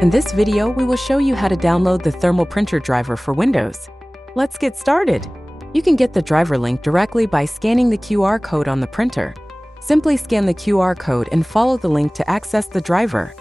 In this video, we will show you how to download the thermal printer driver for Windows. Let's get started. You can get the driver link directly by scanning the QR code on the printer. Simply scan the QR code and follow the link to access the driver.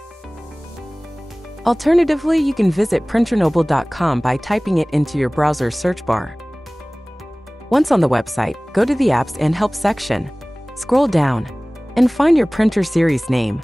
Alternatively, you can visit printernoble.com by typing it into your browser's search bar. Once on the website, go to the Apps and Help section. Scroll down and find your printer series name.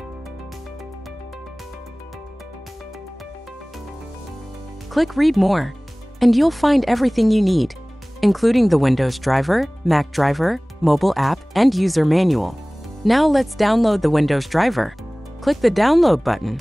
Click Read More, and you'll find everything you need, including the Windows driver, Mac driver, mobile app, and user manual. Now let's download the Windows driver. Click the Download button.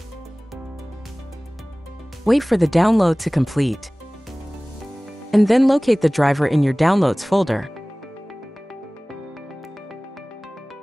Wait for the download to complete. And then locate the driver in your Downloads folder.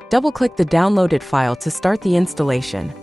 Double-click the downloaded file to start the installation.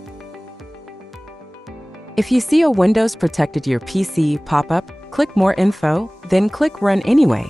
If you see a Windows Protected Your PC pop-up, click More Info, then click Run Anyway.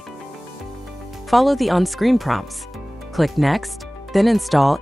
Follow the on-screen prompts. Click Next, then Install,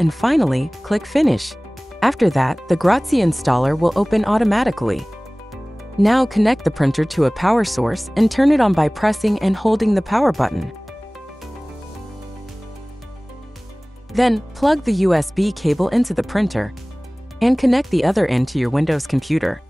and finally, click Finish. After that, the Grozziie installer will open automatically. Now connect the printer to a power source and turn it on by pressing and holding the power button. Then, plug the USB cable into the printer and connect the other end to your Windows computer.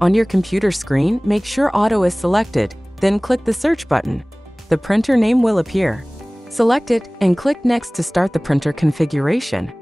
On your computer screen, make sure Auto is selected, then click the Search button. The printer name will appear. Select it and click Next to start the printer configuration.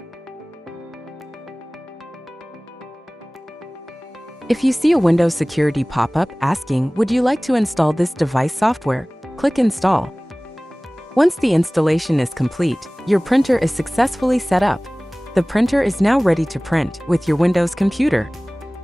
If you see a Windows security pop-up asking, would you like to install this device software, click Install. Once the installation is complete, your printer is successfully set up. The printer is now ready to print with your Windows computer.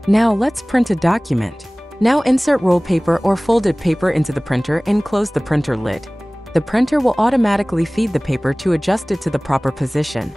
Now let's print a document. Now insert roll paper or folded paper into the printer and close the printer lid. The printer will automatically feed the paper to adjust it to the proper position.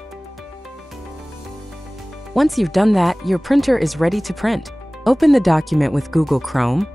Once you've done that, your printer is ready to print. Open the document with Google Chrome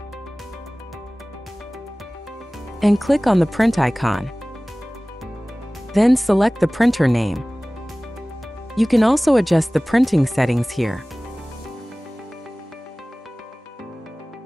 and click on the print icon. Then select the printer name. You can also adjust the printing settings here.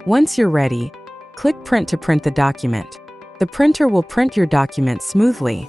Once you're ready, click Print to print the document. The printer will print your document smoothly